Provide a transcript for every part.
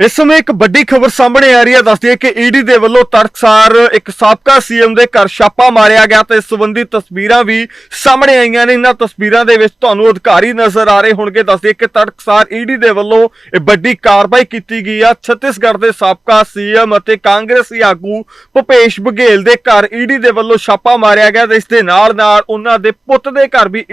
ਇਸ ਸਮੇਂ ਇੱਕ ਵੱਡੀ ਖਬਰ ਸਾਹਮਣੇ ਆ ਰਹੀ ਹੈ, ਦੱਸਦੀ ਹੈ ਕਿ ਈਡੀ ਦੇ ਵੱਲੋਂ ਤੜਕਸਾਰ ਇੱਕ ਸਾਬਕਾ ਸੀਐਮ ਦੇ ਘਰ ਛਾਪਾ ਮਾਰਿਆ ਗਿਆ ਤੇ ਇਸ ਸੰਬੰਧੀ ਤਸਵੀਰਾਂ ਵੀ ਸਾਹਮਣੇ ਆਈਆਂ ਨੇ। ਇਹਨਾਂ ਤਸਵੀਰਾਂ ਦੇ ਵਿੱਚ ਤੁਹਾਨੂੰ ਅਧਿਕਾਰੀ ਨਜ਼ਰ ਆ ਰਹੇ ਹੋਣਗੇ, ਦੱਸਦੀ ਹੈ ਕਿ ਤੜਕਸਾਰ ਈਡੀ ਦੇ ਵੱਲੋਂ ਇਹ ਵੱਡੀ ਕਾਰਵਾਈ ਕੀਤੀ ਗਈ ਆ। ਛੱਤੀਸਗੜ੍ਹ ਦੇ ਸਾਬਕਾ ਸੀਐਮ ਅਤੇ ਕਾਂਗਰਸੀ ਆਗੂ ਭੁਪੇਸ਼ ਬਘੇਲ ਦੇ ਘਰ ਈਡੀ ਦੇ ਵੱਲੋਂ ਛਾਪਾ ਮਾਰਿਆ ਗਿਆ ਤੇ ਇਸ ਦੇ ਨਾਲ ਨਾਲ ਉਹਨਾਂ ਦੇ ਪੁੱਤ ਦੇ ਘਰ ਵੀ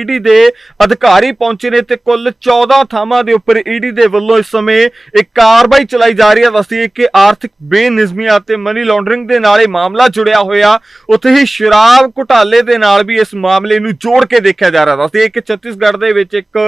ਈਡੀ ਦੇ ਅਧਿਕਾਰੀ ਪਹੁੰਚੇ ਨੇ ਤੇ ਕੁੱਲ 14 ਥਾਵਾਂ ਦੇ ਉੱਪਰ ਈਡੀ ਦੇ ਵੱਲੋਂ ਇਸ ਸਮੇਂ ਇੱਕ ਕਾਰਵਾਈ ਚਲਾਈ ਜਾ ਰਹੀ ਹੈ। ਦੱਸਦੀ ਕਿ ਆਰਥਿਕ ਬੇਨਿਜ਼ਮੀਆਂ ਅਤੇ ਮਨੀ ਲਾਂਡਰਿੰਗ ਦੇ ਨਾਲ ਇਹ ਮਾਮਲਾ ਜੁੜਿਆ ਹੋਇਆ। ਉੱਥੇ ਹੀ ਸ਼ਰਾਬ ਘੁਟਾਲੇ ਦੇ ਨਾਲ ਵੀ ਇਸ ਮਾਮਲੇ ਨੂੰ ਜੋੜ ਕੇ ਦੇਖਿਆ ਜਾ ਰਿਹਾ। ਦੱਸਦੀ ਕਿ ਛੱਤੀਸਗੜ੍ਹ ਦੇ ਵਿੱਚ ਇੱਕ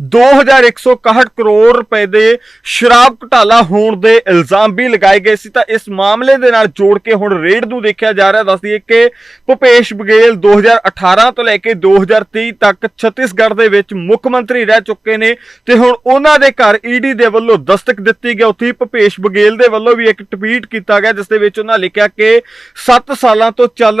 2161 ਕਰੋੜ ਰੁਪਏ ਦੇ ਸ਼ਰਾਬ ਘੁਟਾਲਾ ਹੋਣ ਦੇ ਇਲਜ਼ਾਮ ਵੀ ਲਗਾਏ ਗਏ ਸੀ। ਤਾਂ ਇਸ ਮਾਮਲੇ ਦੇ ਨਾਲ ਜੋੜ ਕੇ ਹੁਣ ਰੇਡ ਨੂੰ ਦੇਖਿਆ ਜਾ ਰਿਹਾ। ਦੱਸਦੀ ਹੈ ਕਿ ਭੁਪੇਸ਼ ਬਘੇਲ 2018 ਤੋਂ ਲੈ ਕੇ 2023 ਤੱਕ ਛੱਤੀਸਗੜ੍ਹ ਦੇ ਵਿੱਚ ਮੁੱਖ ਮੰਤਰੀ ਰਹਿ ਚੁੱਕੇ ਨੇ ਤੇ ਹੁਣ ਉਹਨਾਂ ਦੇ ਘਰ ਈਡੀ ਦੇ ਵੱਲੋਂ ਦਸਤਕ ਦਿੱਤੀ ਗਈ। ਉੱਥੇ ਹੀ ਭੁਪੇਸ਼ ਦੇ ਵੱਲੋਂ ਵੀ ਇੱਕ ਟਵੀਟ ਕੀਤਾ ਗਿਆ, ਜਿਸ ਦੇ ਵਿੱਚ ਉਹਨਾਂ ਲਿਖਿਆ ਕਿ 7 ਸਾਲਾਂ ਤੋਂ ਚੱਲ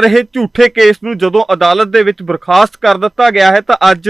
ਰਹੇ ਝੂਠੇ ਕੇਸ ਨੂੰ ਜਦੋਂ ਅਦਾਲਤ ਦੇ ਵਿੱਚ ਬਰਖਾਸਤ ਕਰ ਦਿੱਤਾ ਗਿਆ ਹੈ, ਤਾਂ ਅੱਜ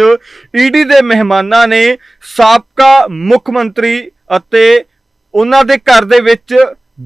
ਈਡੀ ਦੇ ਮਹਿਮਾਨਾਂ ਨੇ ਸਾਬਕਾ ਮੁੱਖ ਮੰਤਰੀ ਅਤੇ ਉਹਨਾਂ ਦੇ ਘਰ ਦੇ ਵਿੱਚ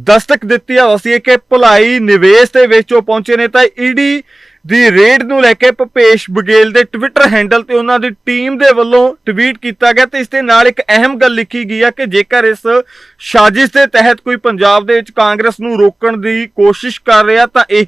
ਦਸਤਕ ਦਿੱਤੀ ਹੈ ਅਸੀਂ ਕਿ ਭਲਾਈ ਨਿਵੇਸ਼ ਦੇ ਵਿੱਚ ਉਹ ਪਹੁੰਚੇ ਨੇ, ਤਾਂ ਈਡੀ ਦੀ ਰੇਡ ਨੂੰ ਲੈ ਕੇ ਭੁਪੇਸ਼ ਬਗੇਲ ਦੇ ਟਵਿੱਟਰ ਹੈਂਡਲ ਤੇ ਉਹਨਾਂ ਦੀ ਟੀਮ ਦੇ ਵੱਲੋਂ ਟਵੀਟ ਕੀਤਾ ਗਿਆ ਤੇ ਇਸ ਦੇ ਨਾਲ ਇੱਕ ਅਹਿਮ ਗੱਲ ਲਿਖੀ ਗਈ ਹੈ ਕਿ ਜੇਕਰ ਇਸ ਸਾਜ਼ਿਸ਼ ਦੇ ਤਹਿਤ ਕੋਈ ਪੰਜਾਬ ਦੇ ਵਿੱਚ ਕਾਂਗਰਸ ਨੂੰ ਰੋਕਣ ਦੀ ਕੋਸ਼ਿਸ਼ ਕਰ ਰਿਹਾ ਤਾਂ ਇਹ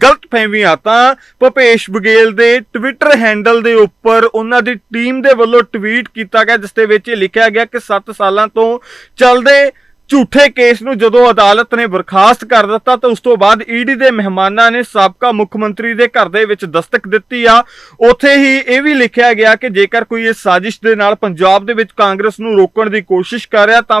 ਗਲਤ ਫਹਿਮੀਆਂ ਤਾਂ ਭੁਪੇਸ਼ ਬਗੇਲ ਦੇ ਟਵਿੱਟਰ ਹੈਂਡਲ ਦੇ ਉੱਪਰ ਉਹਨਾਂ ਦੀ ਟੀਮ ਦੇ ਵੱਲੋਂ ਟਵੀਟ ਕੀਤਾ ਗਿਆ, ਜਿਸ ਦੇ ਵਿੱਚ ਇਹ ਲਿਖਿਆ ਗਿਆ ਕਿ 7 ਸਾਲਾਂ ਤੋਂ ਚੱਲਦੇ ਝੂਠੇ ਕੇਸ ਨੂੰ ਜਦੋਂ ਅਦਾਲਤ ਨੇ ਬਰਖਾਸਤ ਕਰ ਦਿੱਤਾ ਤਾਂ ਉਸ ਤੋਂ ਬਾਅਦ ਈਡੀ ਦੇ ਮਹਿਮਾਨਾਂ ਨੇ ਸਾਬਕਾ ਮੁੱਖ ਮੰਤਰੀ ਦੇ ਘਰ ਦੇ ਵਿੱਚ ਦਸਤਕ ਦਿੱਤੀ ਆ। ਉੱਥੇ ਹੀ ਇਹ ਵੀ ਲਿਖਿਆ ਗਿਆ ਕਿ ਜੇਕਰ ਕੋਈ ਇਸ ਸਾਜ਼ਿਸ਼ ਦੇ ਨਾਲ ਪੰਜਾਬ ਦੇ ਵਿੱਚ ਕਾਂਗਰਸ ਨੂੰ ਰੋਕਣ ਦੀ ਕੋਸ਼ਿਸ਼ ਕਰ ਰਿਹਾ ਤਾਂ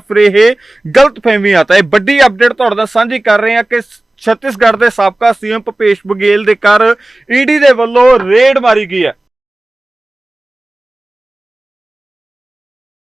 ਫਿਰ ਇਹ ਗਲਤ ਫਹਿਮੀਆਂ ਤਾਂ ਇਹ ਵੱਡੀ ਅਪਡੇਟ ਤੁਹਾਡੇ ਨਾਲ ਸਾਂਝੀ ਕਰ ਰਹੇ ਹਾਂ ਕਿ ਛੱਤੀਸਗੜ੍ਹ ਦੇ ਸਾਬਕਾ ਸੀਐਮ ਭੁਪੇਸ਼ ਬਘੇਲ ਦੇ ਘਰ ਈਡੀ ਦੇ ਵੱਲੋਂ ਰੇਡ ਮਾਰੀ ਗਈ ਹੈ।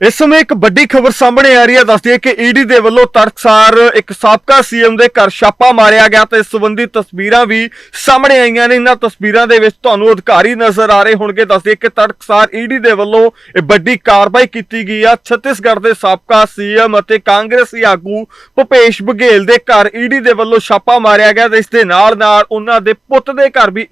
ਇਸ ਸਮੇਂ ਇੱਕ ਵੱਡੀ ਖਬਰ ਸਾਹਮਣੇ ਆ ਰਹੀ ਹੈ, ਦੱਸਦੀ ਹੈ ਕਿ ਈਡੀ ਦੇ ਵੱਲੋਂ ਤੜਕਸਾਰ ਇੱਕ ਸਾਬਕਾ ਸੀਐਮ ਦੇ ਘਰ ਛਾਪਾ ਮਾਰਿਆ ਗਿਆ ਤੇ ਇਸ ਸੰਬੰਧੀ ਤਸਵੀਰਾਂ ਵੀ ਸਾਹਮਣੇ ਆਈਆਂ ਨੇ। ਇਹਨਾਂ ਤਸਵੀਰਾਂ ਦੇ ਵਿੱਚ ਤੁਹਾਨੂੰ ਅਧਿਕਾਰੀ ਨਜ਼ਰ ਆ ਰਹੇ ਹੋਣਗੇ, ਦੱਸਦੀ ਹੈ ਕਿ ਤੜਕਸਾਰ ਈਡੀ ਦੇ ਵੱਲੋਂ ਇਹ ਵੱਡੀ ਕਾਰਵਾਈ ਕੀਤੀ ਗਈ ਆ। ਛੱਤੀਸਗੜ੍ਹ ਦੇ ਸਾਬਕਾ ਸੀਐਮ ਅਤੇ ਕਾਂਗਰਸੀ ਆਗੂ ਭੁਪੇਸ਼ ਬਘੇਲ ਦੇ ਘਰ ਈਡੀ ਦੇ ਵੱਲੋਂ ਛਾਪਾ ਮਾਰਿਆ ਗਿਆ ਤੇ ਇਸ ਦੇ ਨਾਲ ਨਾਲ ਉਹਨਾਂ ਦੇ ਪੁੱਤ ਦੇ ਘਰ ਵੀ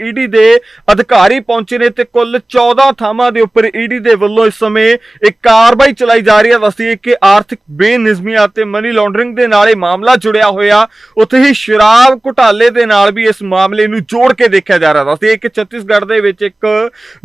ਈਡੀ ਦੇ ਅਧਿਕਾਰੀ ਪਹੁੰਚੇ ਨੇ ਤੇ ਕੁੱਲ 14 ਥਾਵਾਂ ਦੇ ਉੱਪਰ ਈਡੀ ਦੇ ਵੱਲੋਂ ਇਸ ਸਮੇਂ ਇੱਕ ਕਾਰਵਾਈ ਚਲਾਈ ਜਾ ਰਹੀ ਹੈ। ਦੱਸਦੀ ਕਿ ਆਰਥਿਕ ਬੇਨਿਜ਼ਮੀਆਂ ਅਤੇ ਮਨੀ ਲਾਂਡਰਿੰਗ ਦੇ ਨਾਲ ਇਹ ਮਾਮਲਾ ਜੁੜਿਆ ਹੋਇਆ। ਉੱਥੇ ਹੀ ਸ਼ਰਾਬ ਘੁਟਾਲੇ ਦੇ ਨਾਲ ਵੀ ਇਸ ਮਾਮਲੇ ਨੂੰ ਜੋੜ ਕੇ ਦੇਖਿਆ ਜਾ ਰਿਹਾ। ਦੱਸਦੀ ਕਿ ਛੱਤੀਸਗੜ੍ਹ ਦੇ ਵਿੱਚ ਇੱਕ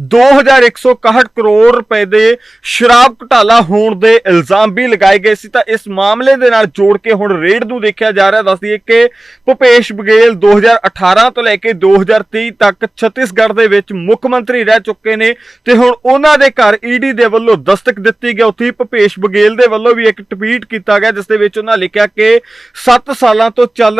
2161 ਕਰੋੜ ਰੁਪਏ ਦੇ ਸ਼ਰਾਬ ਘੁਟਾਲਾ ਹੋਣ ਦੇ ਇਲਜ਼ਾਮ ਵੀ ਲਗਾਏ ਗਏ ਸੀ। ਤਾਂ ਇਸ ਮਾਮਲੇ ਦੇ ਨਾਲ ਜੋੜ ਕੇ ਹੁਣ ਰੇਡ ਨੂੰ ਦੇਖਿਆ ਜਾ ਰਿਹਾ। ਦੱਸਦੀ ਹੈ ਕਿ ਭੁਪੇਸ਼ ਬਘੇਲ 2018 ਤੋਂ ਲੈ ਕੇ 2023 ਤੱਕ ਛੱਤੀਸਗੜ੍ਹ ਦੇ ਵਿੱਚ ਮੁੱਖ ਮੰਤਰੀ ਰਹਿ ਚੁੱਕੇ ਨੇ ਤੇ ਹੁਣ ਉਹਨਾਂ ਦੇ ਘਰ ਈਡੀ ਦੇ ਵੱਲੋਂ ਦਸਤਕ ਦਿੱਤੀ ਗਈ। ਉੱਥੇ ਹੀ ਭੁਪੇਸ਼ ਦੇ ਵੱਲੋਂ ਵੀ ਇੱਕ ਟਵੀਟ ਕੀਤਾ ਗਿਆ, ਜਿਸ ਦੇ ਵਿੱਚ ਉਹਨਾਂ ਲਿਖਿਆ ਕਿ 7 ਸਾਲਾਂ ਤੋਂ ਚੱਲ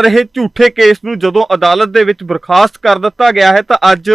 ਰਹੇ ਝੂਠੇ ਕੇਸ ਨੂੰ ਜਦੋਂ ਅਦਾਲਤ ਦੇ ਵਿੱਚ ਬਰਖਾਸਤ ਕਰ ਦਿੱਤਾ ਗਿਆ ਹੈ, ਤਾਂ ਅੱਜ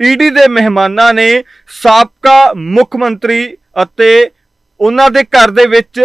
ਈਡੀ ਦੇ ਮਹਿਮਾਨਾਂ ਨੇ ਸਾਬਕਾ ਮੁੱਖ ਮੰਤਰੀ ਅਤੇ ਉਹਨਾਂ ਦੇ ਘਰ ਦੇ ਵਿੱਚ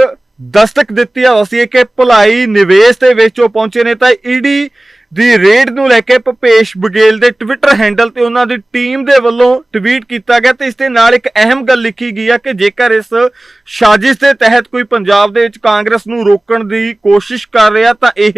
ਦਸਤਕ ਦਿੱਤੀ ਹੈ ਅਸੀਂ ਕਿ ਭਲਾਈ ਨਿਵੇਸ਼ ਦੇ ਵਿੱਚ ਉਹ ਪਹੁੰਚੇ ਨੇ, ਤਾਂ ਈਡੀ ਦੀ ਰੇਡ ਨੂੰ ਲੈ ਕੇ ਭੁਪੇਸ਼ ਬਘੇਲ ਦੇ ਟਵਿੱਟਰ ਹੈਂਡਲ ਤੇ ਉਹਨਾਂ ਦੀ ਟੀਮ ਦੇ ਵੱਲੋਂ ਟਵੀਟ ਕੀਤਾ ਗਿਆ ਤੇ ਇਸ ਦੇ ਨਾਲ ਇੱਕ ਅਹਿਮ ਗੱਲ ਲਿਖੀ ਗਈ ਹੈ ਕਿ ਜੇਕਰ ਇਸ ਸਾਜ਼ਿਸ਼ ਦੇ ਤਹਿਤ ਕੋਈ ਪੰਜਾਬ ਦੇ ਵਿੱਚ ਕਾਂਗਰਸ ਨੂੰ ਰੋਕਣ ਦੀ ਕੋਸ਼ਿਸ਼ ਕਰ ਰਿਹਾ ਤਾਂ ਇਹ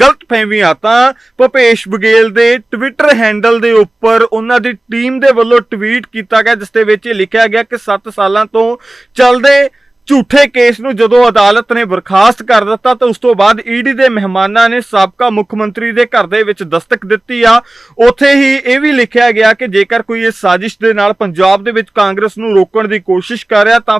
ਗਲਤ ਫਹਿਮੀਆਂ ਤਾਂ ਭੁਪੇਸ਼ ਬਘੇਲ ਦੇ ਟਵਿੱਟਰ ਹੈਂਡਲ ਦੇ ਉੱਪਰ ਉਹਨਾਂ ਦੀ ਟੀਮ ਦੇ ਵੱਲੋਂ ਟਵੀਟ ਕੀਤਾ ਗਿਆ, ਜਿਸ ਦੇ ਵਿੱਚ ਇਹ ਲਿਖਿਆ ਗਿਆ ਕਿ 7 ਸਾਲਾਂ ਤੋਂ ਚੱਲਦੇ ਝੂਠੇ ਕੇਸ ਨੂੰ ਜਦੋਂ ਅਦਾਲਤ ਨੇ ਬਰਖਾਸਤ ਕਰ ਦਿੱਤਾ ਤਾਂ ਉਸ ਤੋਂ ਬਾਅਦ ਈਡੀ ਦੇ ਮਹਿਮਾਨਾਂ ਨੇ ਸਾਬਕਾ ਮੁੱਖ ਮੰਤਰੀ ਦੇ ਘਰ ਦੇ ਵਿੱਚ ਦਸਤਕ ਦਿੱਤੀ ਆ। ਉੱਥੇ ਹੀ ਇਹ ਵੀ ਲਿਖਿਆ ਗਿਆ ਕਿ ਜੇਕਰ ਕੋਈ ਇਸ ਸਾਜ਼ਿਸ਼ ਦੇ ਨਾਲ ਪੰਜਾਬ ਦੇ ਵਿੱਚ ਕਾਂਗਰਸ ਨੂੰ ਰੋਕਣ ਦੀ ਕੋਸ਼ਿਸ਼ ਕਰ ਰਿਹਾ ਤਾਂ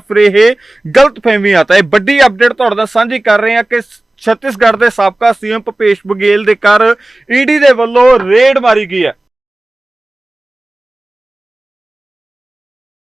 ਫਿਰ ਇਹ ਗਲਤ ਫਹਿਮੀਆਂ ਤਾਂ ਇਹ ਵੱਡੀ ਅਪਡੇਟ ਤੁਹਾਡੇ ਨਾਲ ਸਾਂਝੀ ਕਰ ਰਹੇ ਹਾਂ ਕਿ ਛੱਤੀਸਗੜ੍ਹ ਦੇ ਸਾਬਕਾ ਸੀਐਮ ਭੁਪੇਸ਼ ਬਘੇਲ ਦੇ ਘਰ ਈਡੀ ਦੇ ਵੱਲੋਂ ਰੇਡ ਮਾਰੀ ਗਈ ਹੈ।